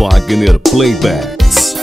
Wagner Playbacks.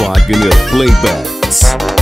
Wagner Playbacks.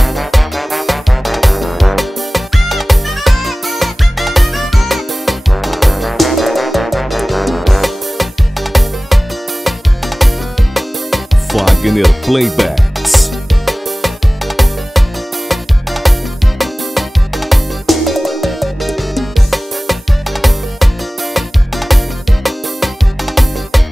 Wagner Playbacks.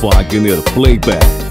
Wagner Playbacks.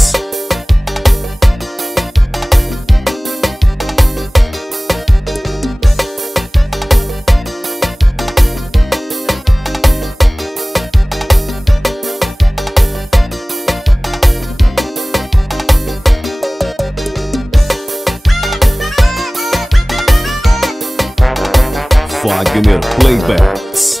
Wagner Playbacks.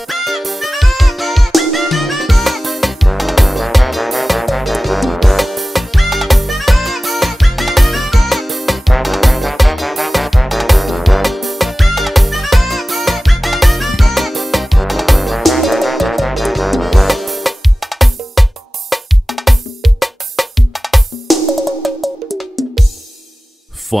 Wagner